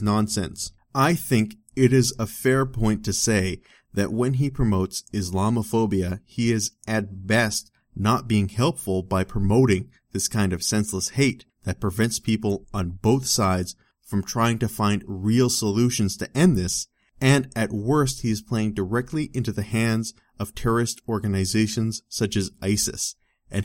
nonsense. I think it is a fair point to say that when he promotes Islamophobia, he is at best not being helpful by promoting this kind of senseless hate that prevents people on both sides from trying to find real solutions to end this, and at worst he is playing directly into the hands of terrorist organizations such as ISIS and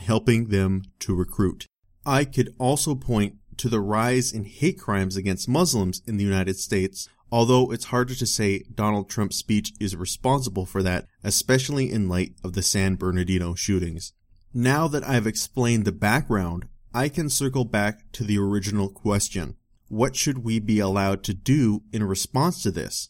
helping them to recruit. I could also point to the rise in hate crimes against Muslims in the United States, although it's harder to say Donald Trump's speech is responsible for that, especially in light of the San Bernardino shootings. Now that I've explained the background, I can circle back to the original question. What should we be allowed to do in response to this?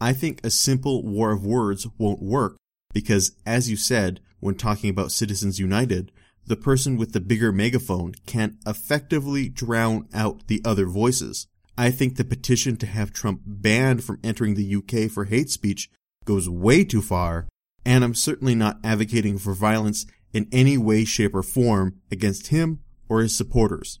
I think a simple war of words won't work because, as you said, when talking about Citizens United, the person with the bigger megaphone can effectively drown out the other voices. I think the petition to have Trump banned from entering the UK for hate speech goes way too far, and I'm certainly not advocating for violence in any way, shape, or form against him or his supporters.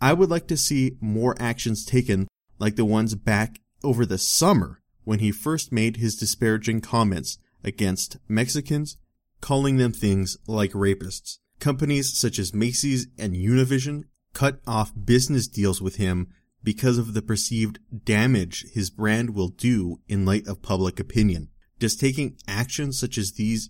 I would like to see more actions taken like the ones back over the summer when he first made his disparaging comments against Mexicans, calling them things like rapists. Companies such as Macy's and Univision cut off business deals with him because of the perceived damage his brand will do in light of public opinion. Does taking actions such as these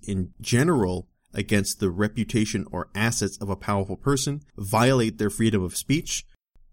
in general against the reputation or assets of a powerful person violate their freedom of speech?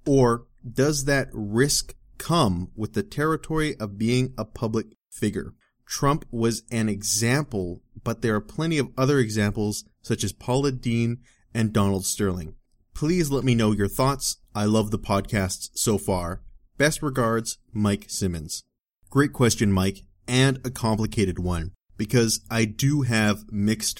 Or does that risk come with the territory of being a public figure? Trump was an example, but there are plenty of other examples such as Paula Deen and Donald Sterling. Please let me know your thoughts. I love the podcasts so far. Best regards, Mike Simmons. Great question, Mike, and a complicated one because I do have mixed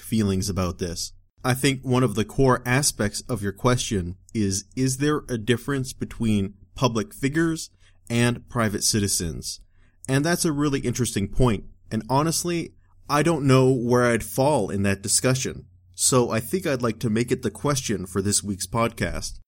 feelings about this. I think one of the core aspects of your question is Is there a difference between public figures and private citizens? And that's a really interesting point. And honestly, I don't know where I'd fall in that discussion. So I think I'd like to make it the question for this week's podcast.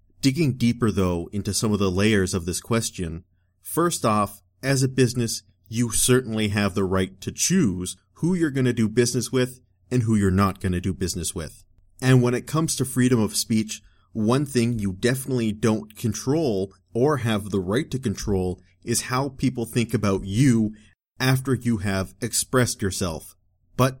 Digging deeper though into some of the layers of this question, first off, as a business, you certainly have the right to choose who you're going to do business with and who you're not going to do business with. And when it comes to freedom of speech, one thing you definitely don't control or have the right to control is how people think about you after you have expressed yourself. But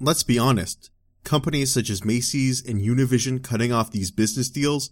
let's be honest, companies such as Macy's and Univision cutting off these business deals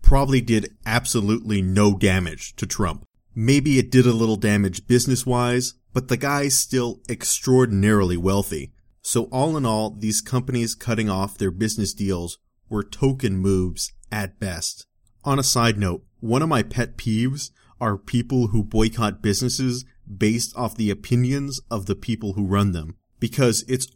probably did absolutely no damage to Trump. Maybe it did a little damage business wise, but the guy's still extraordinarily wealthy. So all in all, these companies cutting off their business deals were token moves at best. On a side note, one of my pet peeves are people who boycott businesses based off the opinions of the people who run them. Because it's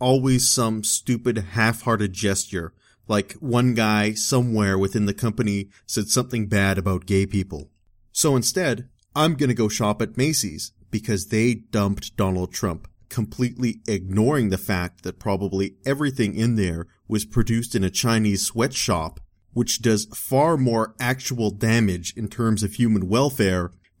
always some stupid half-hearted gesture, like one guy somewhere within the company said something bad about gay people. So instead, I'm gonna go shop at Macy's because they dumped Donald Trump completely ignoring the fact that probably everything in there was produced in a Chinese sweatshop, which does far more actual damage in terms of human welfare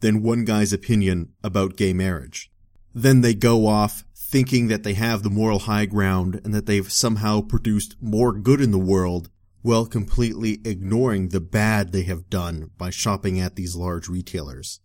than one guy's opinion about gay marriage. Then they go off thinking that they have the moral high ground and that they've somehow produced more good in the world while completely ignoring the bad they have done by shopping at these large retailers.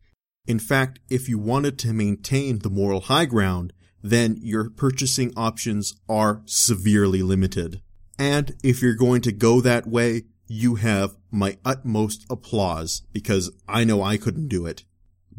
In fact, if you wanted to maintain the moral high ground, then your purchasing options are severely limited. And if you're going to go that way, you have my utmost applause because I know I couldn't do it.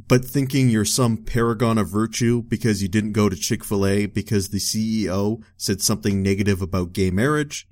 But thinking you're some paragon of virtue because you didn't go to Chick-fil-A because the CEO said something negative about gay marriage,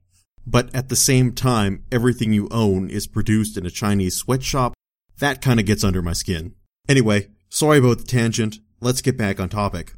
but at the same time everything you own is produced in a Chinese sweatshop, that kinda gets under my skin. Anyway, sorry about the tangent, let's get back on topic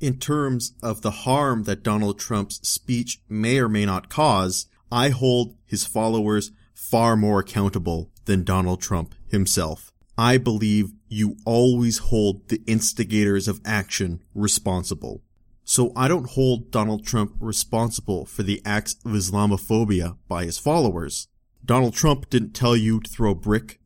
in terms of the harm that Donald Trump's speech may or may not cause, I hold his followers far more accountable than Donald Trump himself. I believe you always hold the instigators of action responsible. So I don't hold Donald Trump responsible for the acts of Islamophobia by his followers. Donald Trump didn't tell you to throw a brick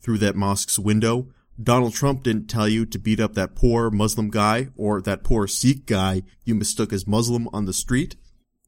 through that mosque's window Donald Trump didn't tell you to beat up that poor Muslim guy or that poor Sikh guy you mistook as Muslim on the street.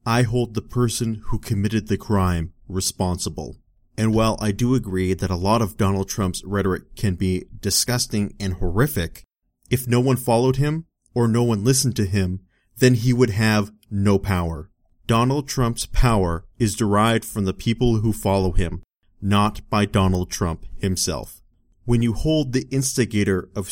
I hold the person who committed the crime responsible. And while I do agree that a lot of Donald Trump's rhetoric can be disgusting and horrific, if no one followed him or no one listened to him, then he would have no power. Donald Trump's power is derived from the people who follow him, not by Donald Trump himself when you hold the instigator of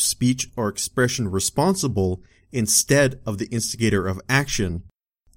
speech or expression responsible instead of the instigator of action,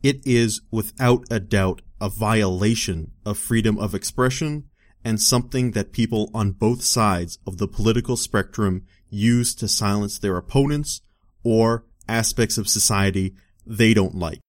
it is without a doubt a violation of freedom of expression and something that people on both sides of the political spectrum use to silence their opponents or aspects of society they don't like.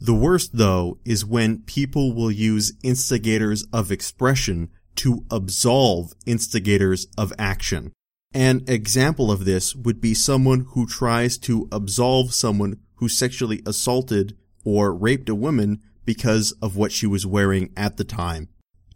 The worst though is when people will use instigators of expression to absolve instigators of action. An example of this would be someone who tries to absolve someone who sexually assaulted or raped a woman because of what she was wearing at the time.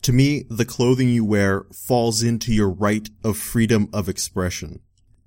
To me, the clothing you wear falls into your right of freedom of expression,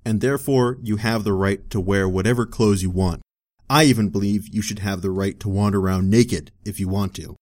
and therefore you have the right to wear whatever clothes you want. I even believe you should have the right to wander around naked if you want to.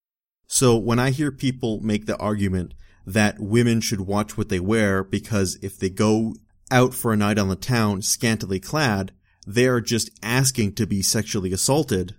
So when I hear people make the argument that women should watch what they wear because if they go out for a night on the town scantily clad, they are just asking to be sexually assaulted.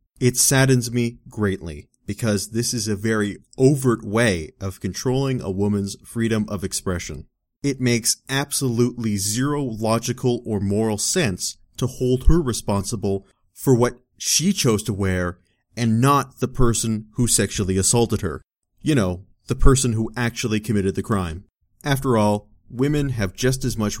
It saddens me greatly because this is a very overt way of controlling a woman's freedom of expression. It makes absolutely zero logical or moral sense to hold her responsible for what she chose to wear and not the person who sexually assaulted her. You know, the person who actually committed the crime. After all, women have just as much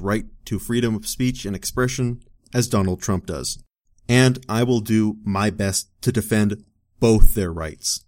right to freedom of speech and expression as Donald Trump does. And I will do my best to defend both their rights.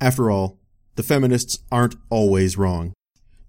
After all, the feminists aren't always wrong.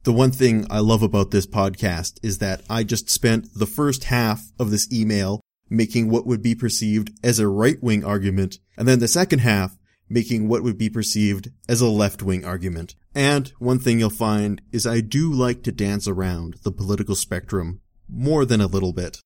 The one thing I love about this podcast is that I just spent the first half of this email making what would be perceived as a right-wing argument, and then the second half making what would be perceived as a left-wing argument. And one thing you'll find is I do like to dance around the political spectrum more than a little bit.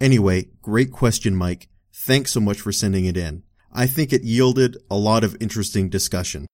Anyway, great question, Mike. Thanks so much for sending it in. I think it yielded a lot of interesting discussion.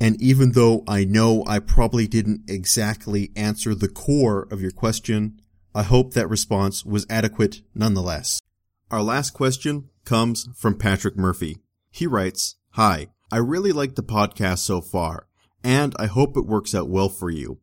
And even though I know I probably didn't exactly answer the core of your question, I hope that response was adequate nonetheless. Our last question comes from Patrick Murphy. He writes, Hi, I really like the podcast so far, and I hope it works out well for you.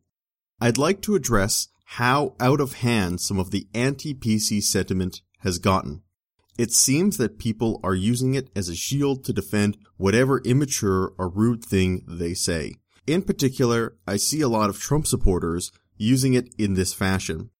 I'd like to address how out of hand some of the anti-PC sentiment has gotten. It seems that people are using it as a shield to defend whatever immature or rude thing they say. In particular, I see a lot of Trump supporters using it in this fashion.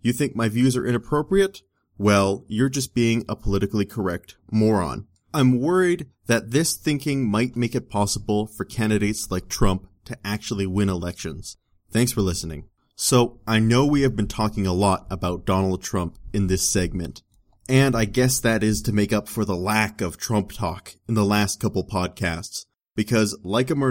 You think my views are inappropriate? Well, you're just being a politically correct moron. I'm worried that this thinking might make it possible for candidates like Trump to actually win elections. Thanks for listening. So, I know we have been talking a lot about Donald Trump in this segment. And I guess that is to make up for the lack of Trump talk in the last couple podcasts. Because, like him or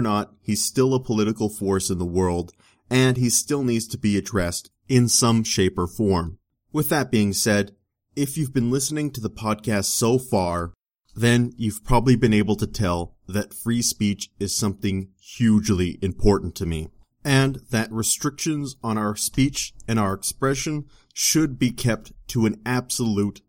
not, he's still a political force in the world, and he still needs to be addressed in some shape or form. With that being said, if you've been listening to the podcast so far, then you've probably been able to tell that free speech is something hugely important to me and that restrictions on our speech and our expression should be kept to an absolute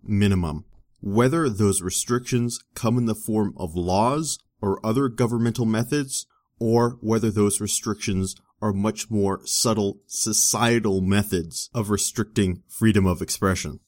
minimum. Whether those restrictions come in the form of laws or other governmental methods, or whether those restrictions are much more subtle societal methods of restricting freedom of expression.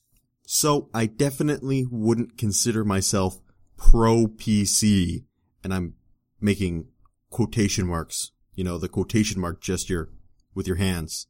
So I definitely wouldn't consider myself pro PC, and I'm making quotation marks you know, the quotation mark gesture with your hands.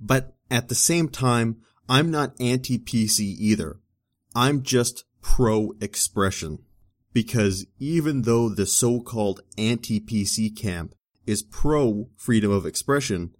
But at the same time, I'm not anti-PC either. I'm just pro-expression. Because even though the so-called anti-PC camp is pro-freedom of expression,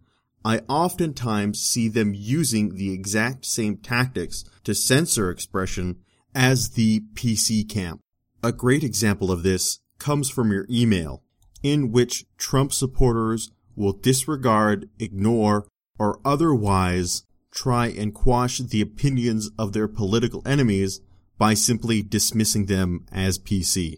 I oftentimes see them using the exact same tactics to censor expression as the PC camp. A great example of this comes from your email in which Trump supporters will disregard, ignore, or otherwise try and quash the opinions of their political enemies by simply dismissing them as PC.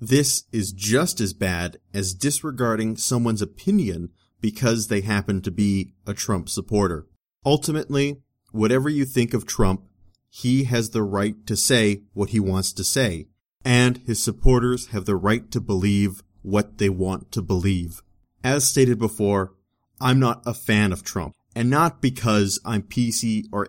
This is just as bad as disregarding someone's opinion because they happen to be a Trump supporter. Ultimately, whatever you think of Trump, he has the right to say what he wants to say, and his supporters have the right to believe what they want to believe. As stated before, I'm not a fan of Trump, and not because I'm PC or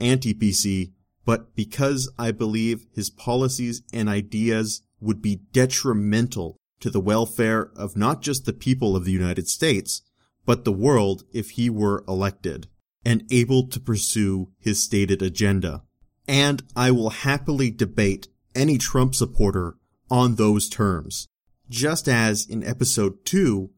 anti-PC, but because I believe his policies and ideas would be detrimental to the welfare of not just the people of the United States, but the world if he were elected and able to pursue his stated agenda. And I will happily debate any Trump supporter on those terms. Just as in episode 2,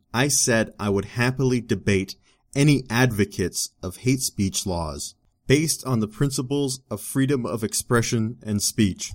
I said I would happily debate any advocates of hate speech laws based on the principles of freedom of expression and speech.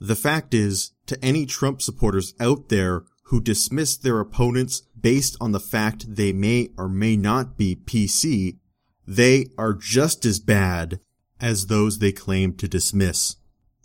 The fact is, to any Trump supporters out there who dismiss their opponents based on the fact they may or may not be PC, they are just as bad as those they claim to dismiss.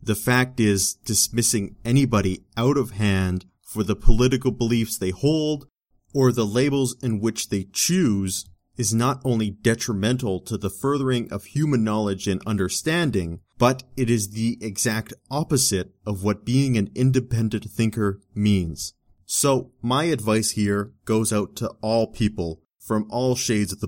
The fact is, dismissing anybody out of hand for the political beliefs they hold or the labels in which they choose is not only detrimental to the furthering of human knowledge and understanding, but it is the exact opposite of what being an independent thinker means. So my advice here goes out to all people from all shades of the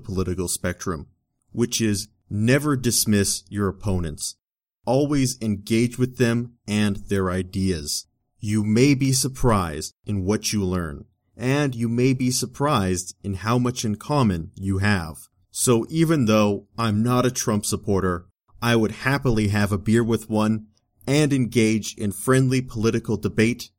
political spectrum, which is never dismiss your opponents. Always engage with them and their ideas. You may be surprised in what you learn, and you may be surprised in how much in common you have. So even though I'm not a Trump supporter, I would happily have a beer with one and engage in friendly political debate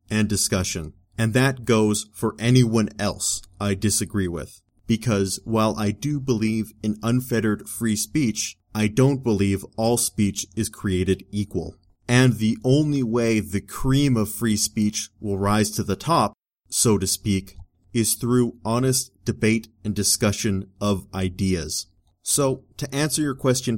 and discussion. And that goes for anyone else I disagree with. Because while I do believe in unfettered free speech, I don't believe all speech is created equal. And the only way the cream of free speech will rise to the top, so to speak, is through honest debate and discussion of ideas. So, to answer your question,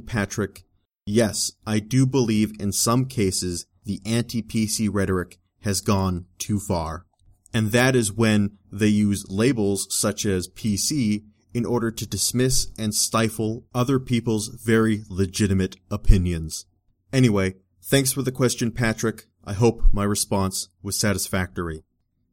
Patrick, yes, I do believe in some cases the anti-PC rhetoric has gone too far. And that is when they use labels such as PC in order to dismiss and stifle other people's very legitimate opinions. Anyway, thanks for the question, Patrick. I hope my response was satisfactory.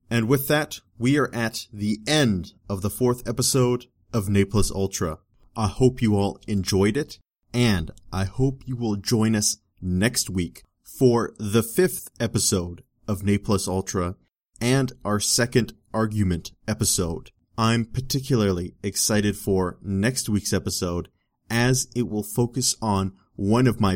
And with that, we are at the end of the fourth episode of Ne Plus Ultra. I hope you all enjoyed it, and I hope you will join us next week for the fifth episode of Ne Plus Ultra and our second argument episode. I'm particularly excited for next week's episode as it will focus on one of my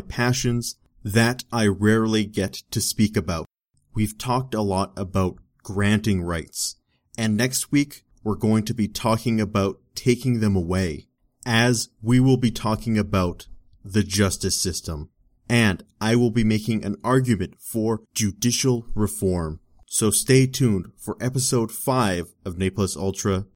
passions that I rarely get to speak about. We've talked a lot about granting rights, and next week we're going to be talking about taking them away, as we will be talking about the justice system. And I will be making an argument for judicial reform. So stay tuned for episode 5 of Ne Plus Ultra,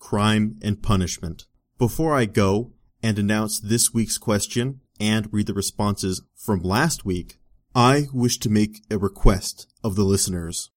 Crime and Punishment. Before I go and announce this week's question and read the responses from last week, I wish to make a request of the listeners.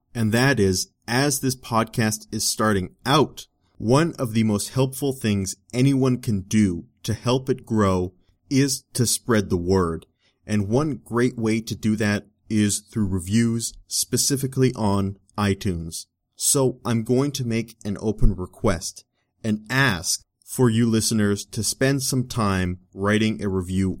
And that is, as this podcast is starting out, one of the most helpful things anyone can do to help it grow is to spread the word. And one great way to do that is through reviews specifically on iTunes. So I'm going to make an open request and ask for you listeners to spend some time writing a review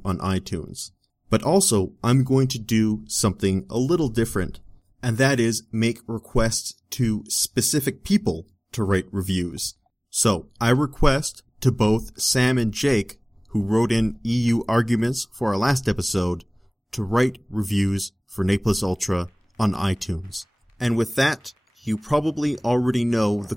on iTunes. But also, I'm going to do something a little different, and that is make requests to specific people to write reviews. So I request to both Sam and Jake, who wrote in EU arguments for our last episode, to write reviews for Ne Plus Ultra on iTunes. And with that, you probably already know the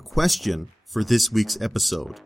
question for this week's episode,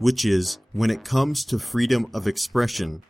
which is when it comes to freedom of expression,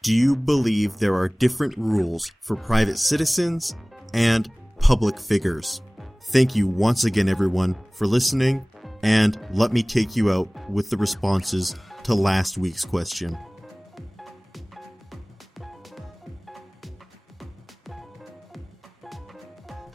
do you believe there are different rules for private citizens and public figures? Thank you once again, everyone, for listening, and let me take you out with the responses to last week's question.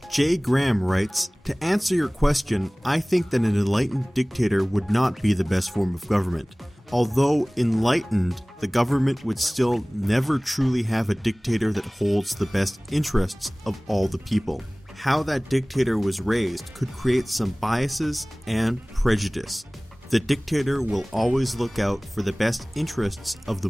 Jay Graham writes, To answer your question, I think that an enlightened dictator would not be the best form of government. Although enlightened, the government would still never truly have a dictator that holds the best interests of all the people. How that dictator was raised could create some biases and prejudice. The dictator will always look out for the best interests of the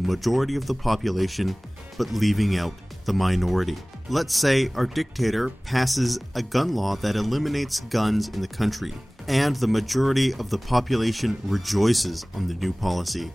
majority of the population, but leaving out the minority. Let's say our dictator passes a gun law that eliminates guns in the country, and the majority of the population rejoices on the new policy,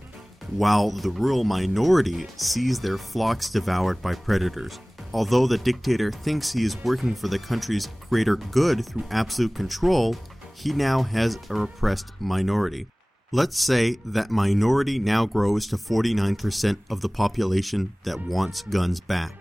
while the rural minority sees their flocks devoured by predators. Although the dictator thinks he is working for the country's greater good through absolute control, he now has a repressed minority. Let's say that minority now grows to 49% of the population that wants guns back.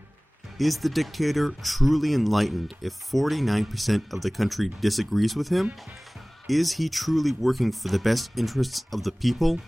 Is the dictator truly enlightened if 49% of the country disagrees with him? Is he truly working for the best interests of the people?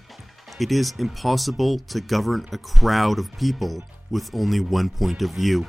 It is impossible to govern a crowd of people with only one point of view.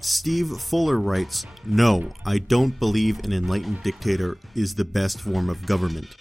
Steve Fuller writes, No, I don't believe an enlightened dictator is the best form of government.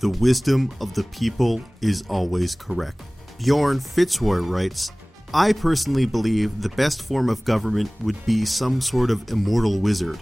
The wisdom of the people is always correct. Bjorn Fitzroy writes, I personally believe the best form of government would be some sort of immortal wizard.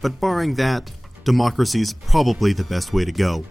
But barring that, democracy's probably the best way to go.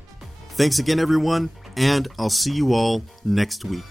Thanks again, everyone, and I'll see you all next week.